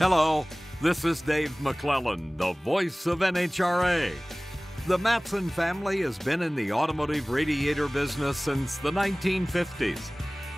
Hello, this is Dave McClelland, the voice of NHRA. The Mattson family has been in the automotive radiator business since the 1950s.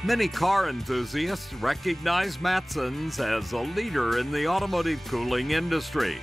Many car enthusiasts recognize Mattson's as a leader in the automotive cooling industry.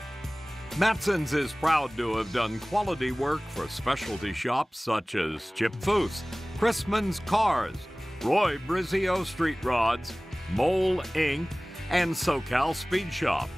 Mattson's is proud to have done quality work for specialty shops such as Chip Foose, Chrisman's Cars, Roy Brizio Street Rods, Mole Inc., and SoCal Speed Shop.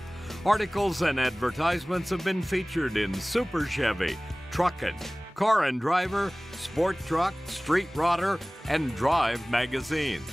Articles and advertisements have been featured in Super Chevy, Truckin', Car and Driver, Sport Truck, Street Rodder, and Drive magazines.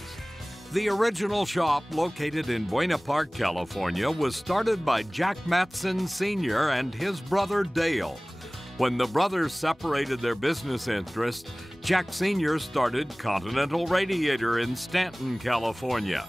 The original shop, located in Buena Park, California, was started by Jack Mattson Sr. and his brother Dale. When the brothers separated their business interests, Jack Sr. started Continental Radiator in Stanton, California.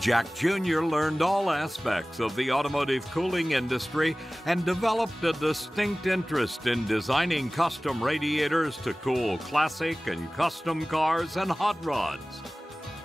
Jack Jr. learned all aspects of the automotive cooling industry and developed a distinct interest in designing custom radiators to cool classic and custom cars and hot rods.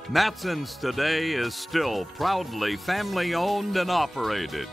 Mattson's today is still proudly family owned and operated.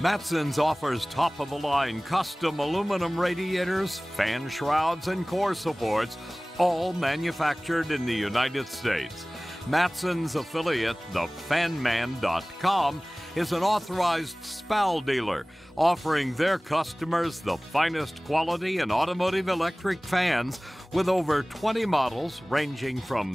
Mattson's offers top of the line custom aluminum radiators, fan shrouds, and core supports, all manufactured in the United States. Mattson's affiliate, thefanman.com, is an authorized SPAL dealer, offering their customers the finest quality in automotive electric fans with over 20 models ranging from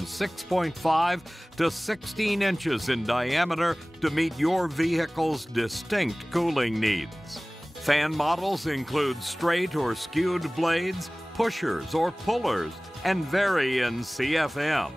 6.5 to 16 inches in diameter to meet your vehicle's distinct cooling needs. Fan models include straight or skewed blades, pushers or pullers, and vary in CFM.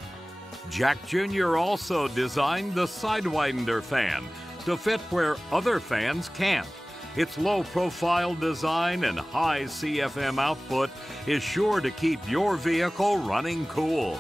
Jack Jr. also designed the Sidewinder fan to fit where other fans can't. Its low profile design and high CFM output is sure to keep your vehicle running cool.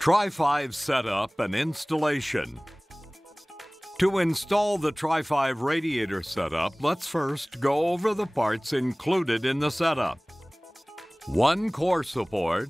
Tri 5 setup and installation. To install the Tri 5 radiator setup, let's first go over the parts included in the setup. One core support,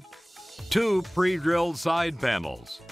two pre-drilled side panels,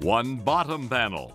one bottom panel,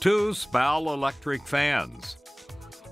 two SPAL electric fans,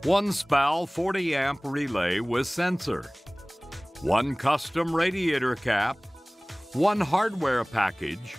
one SPAL 40 amp relay with sensor, one custom radiator cap, one hardware package,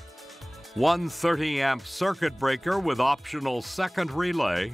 one 30 amp circuit breaker with optional second relay,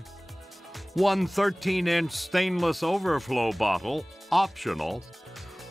one 13 inch stainless overflow bottle, optional,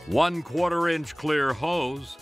one quarter inch clear hose,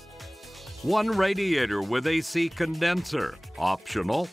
one radiator with AC condenser, optional,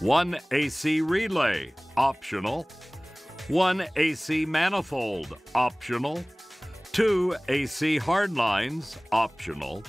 one AC relay, optional, one AC manifold, optional, two AC hard lines, optional,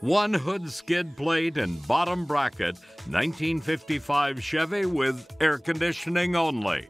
one hood skid plate and bottom bracket, 1955 Chevy with air conditioning only,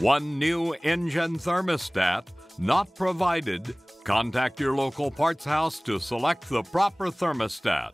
one new engine thermostat, not provided, Contact your local parts house to select the proper thermostat.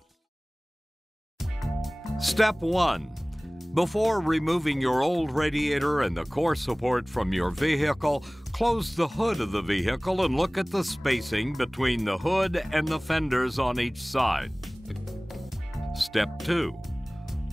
Step 1. Before removing your old radiator and the core support from your vehicle, close the hood of the vehicle and look at the spacing between the hood and the fenders on each side. Step 2.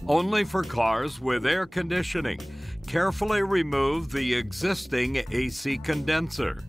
Only for cars with air conditioning, carefully remove the existing AC condenser.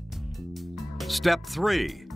Step 3.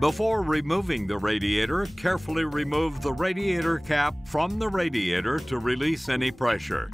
Before removing the radiator, carefully remove the radiator cap from the radiator to release any pressure.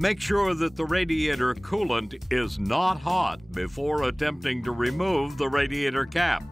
Make sure that the radiator coolant is not hot before attempting to remove the radiator cap.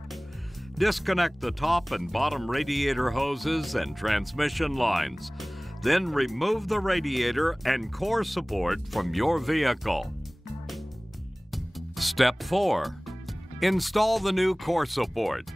Disconnect the top and bottom radiator hoses and transmission lines. Then remove the radiator and core support from your vehicle. Step 4. Install the new core support.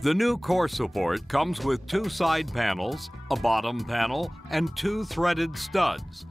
The new core support comes with two side panels, a bottom panel, and two threaded studs.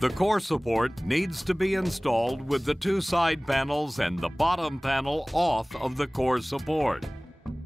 The core support needs to be installed with the two side panels and the bottom panel off of the core support.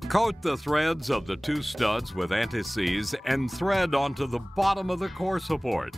Coat the threads of the two studs with anti-seize and thread onto the bottom of the core support.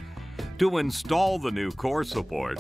To install the new core support,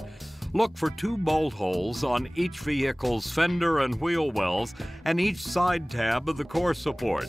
Look for two bolt holes on each vehicle's fender and wheel wells and each side tab of the core support.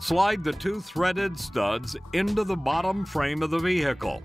Slide the two threaded studs into the bottom frame of the vehicle.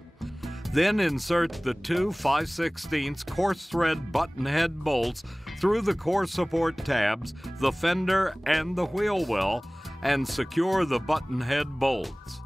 Then insert the two 5 16 coarse thread button head bolts through the core support tabs, the fender, and the wheel well, and secure the button head bolts.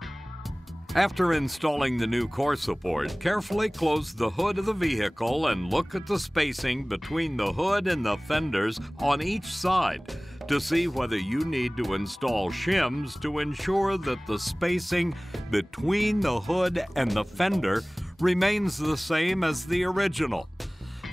After installing the new core support, carefully close the hood of the vehicle and look at the spacing between the hood and the fenders on each side to see whether you need to install shims to ensure that the spacing between the hood and the fender remains the same as the original.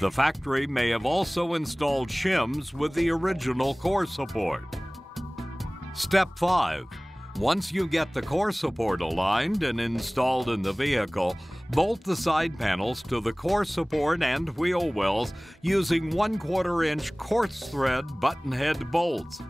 The factory may have also installed shims with the original core support. Step 5. Once you get the core support aligned and installed in the vehicle, bolt the side panels to the core support and wheel wells using 1 quarter inch coarse thread button head bolts.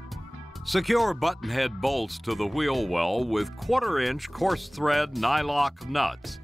Secure button head bolts to the wheel well with quarter inch coarse thread nylock nuts.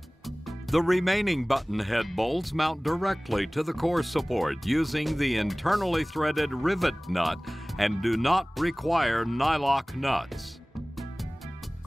The remaining button head bolts mount directly to the core support using the internally threaded rivet nut and do not require nylock nuts.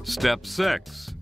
Step 6.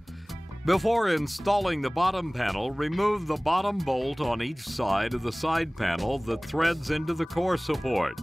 Before installing the bottom panel, remove the bottom bolt on each side of the side panel that threads into the core support.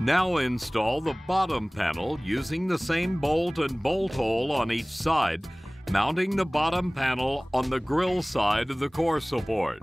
Now install the bottom panel using the same bolt and bolt hole on each side mounting the bottom panel on the grill side of the core support.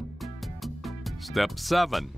Step 7.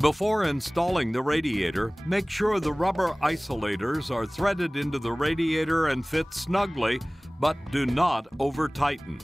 Before installing the radiator, make sure the rubber isolators are threaded into the radiator and fit snugly, but do not over tighten.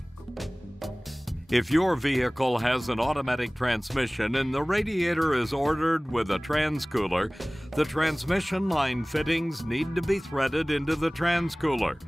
If your vehicle has an automatic transmission and the radiator is ordered with a transcooler, the transmission line fittings need to be threaded into the transcooler.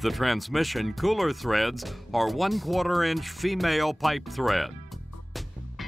The transmission cooler threads are 1 quarter inch female pipe thread.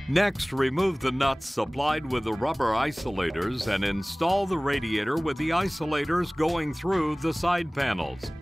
Next, remove the nuts supplied with the rubber isolators and install the radiator with the isolators going through the side panels.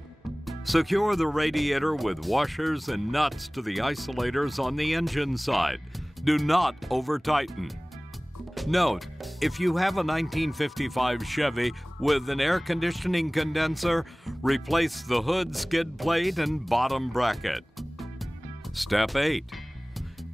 Secure the radiator with washers and nuts to the isolators on the engine side. Do not over tighten. Note, if you have a 1955 Chevy with an air conditioning condenser, replace the hood skid plate and bottom bracket. Step 8.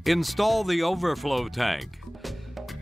Install the overflow tank.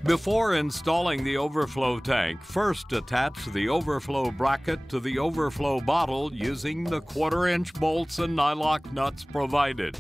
Before installing the overflow tank, first attach the overflow bracket to the overflow bottle using the quarter inch bolts and nylock nuts provided.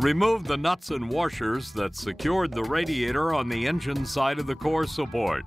Remove the nuts and washers that secured the radiator on the engine side of the core support.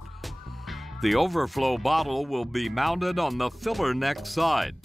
The overflow bottle will be mounted on the filler neck side.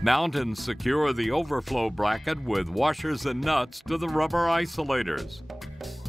Mount and secure the overflow bracket with washers and nuts to the rubber isolators.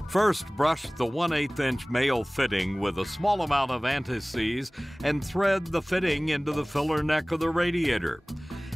First, brush the 1 8 inch male fitting with a small amount of anti-seize and thread the fitting into the filler neck of the radiator.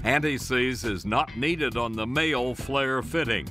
Anti-seize is not needed on the male flare fitting.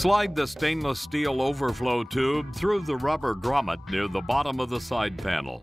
Slide the stainless steel overflow tube through the rubber grommet near the bottom of the side panel.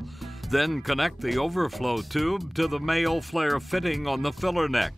Then connect the overflow tube to the male flare fitting on the filler neck.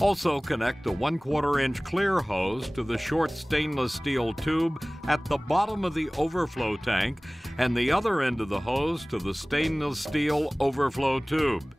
Also connect the 1 4 inch clear hose to the short stainless steel tube at the bottom of the overflow tank and the other end of the hose to the stainless steel overflow tube.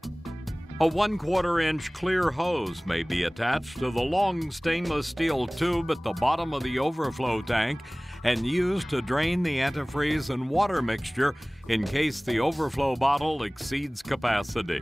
A 1 quarter inch clear hose may be attached to the long stainless steel tube at the bottom of the overflow tank and used to drain the antifreeze and water mixture in case the overflow bottle exceeds capacity.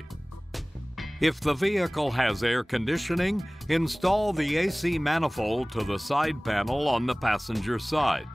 If the vehicle has air conditioning, install the AC manifold to the side panel on the passenger side.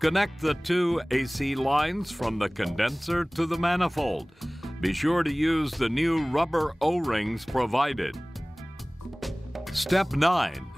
Connect the two AC lines from the condenser to the manifold. Be sure to use the new rubber O-rings provided. Step 9.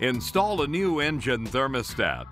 Install a new engine thermostat.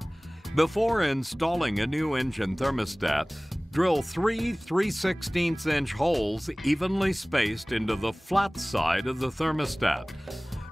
Before installing a new engine thermostat, drill three 3 16 inch holes evenly spaced into the flat side of the thermostat.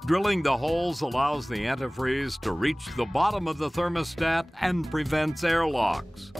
Drilling the holes allows the antifreeze to reach the bottom of the thermostat and prevents airlocks.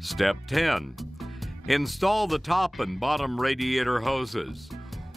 Step 10. Install the top and bottom radiator hoses.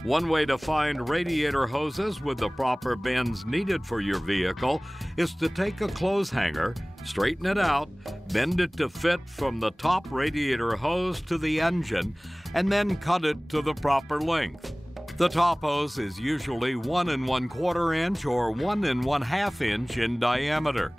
One way to find radiator hoses with the proper bends needed for your vehicle is to take a clothes hanger, straighten it out, bend it to fit from the top radiator hose to the engine, and then cut it to the proper length. The top hose is usually one and one quarter inch or one and one half inch in diameter.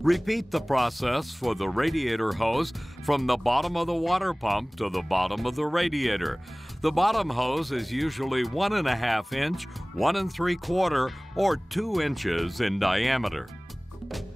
Repeat the process for the radiator hose from the bottom of the water pump to the bottom of the radiator. The bottom hose is usually one and a half inch, one and three quarter, or two inches in diameter.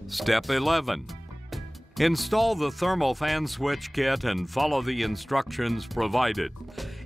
Step 11. Install the thermal fan switch kit and follow the instructions provided.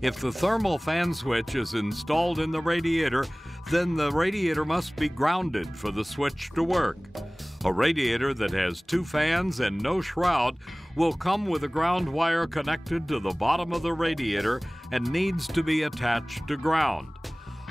If the thermal fan switch is installed in the radiator, then the radiator must be grounded for the switch to work. A radiator that has two fans and no shroud will come with a ground wire connected to the bottom of the radiator and needs to be attached to ground.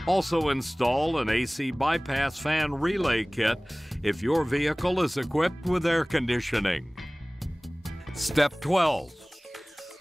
Also install an AC bypass fan relay kit if your vehicle is equipped with air conditioning. Step 12.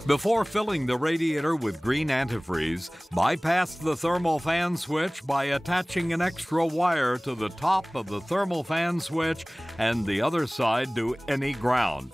Before filling the radiator with green antifreeze, bypass the thermal fan switch by attaching an extra wire to the top of the thermal fan switch and the other side to any ground.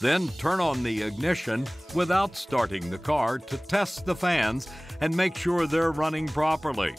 Then turn on the ignition without starting the car to test the fans and make sure they're running properly.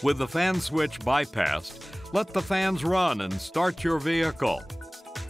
With the fan switch bypassed, let the fans run and start your vehicle.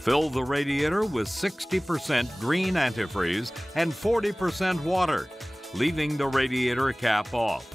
Fill the radiator with 60% green antifreeze and 40% water, leaving the radiator cap off.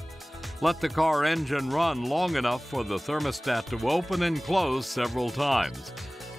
Let the car engine run long enough for the thermostat to open and close several times.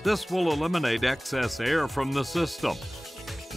This will eliminate excess air from the system.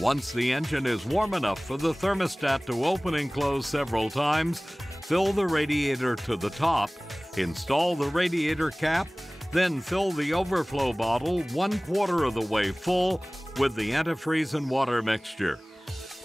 Once the engine is warm enough for the thermostat to open and close several times, fill the radiator to the top, install the radiator cap, then fill the overflow bottle one quarter of the way full with the antifreeze and water mixture.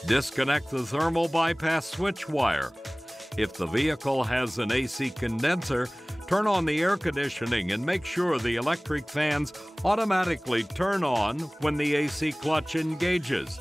Disconnect the thermal bypass switch wire. If the vehicle has an AC condenser, turn on the air conditioning and make sure the electric fans automatically turn on when the AC clutch engages.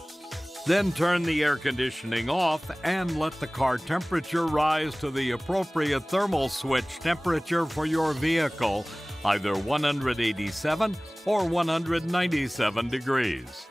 Then turn the air conditioning off and let the car temperature rise to the appropriate thermal switch temperature for your vehicle either 187 or 197 degrees.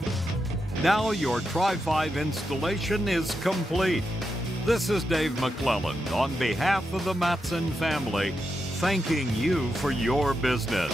Now your Tri 5 installation is complete. This is Dave McClelland on behalf of the Mattson family, thanking you for your business.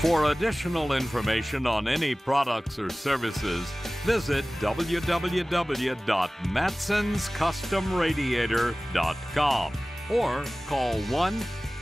For additional information on any products or services, visit www.mattsonscustomradiator.com or call 1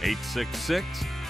866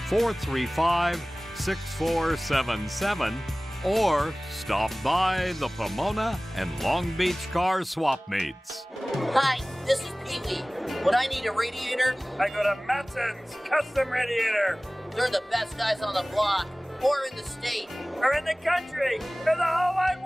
435 6477 or stop by the Pomona and Long Beach car swap meets. Hi, this is Pee Wee. When I need a radiator, I go to Mattson's Custom Radiator. They're the best guys on the block or in the state or in the country or the whole wide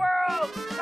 go!